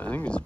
I think it's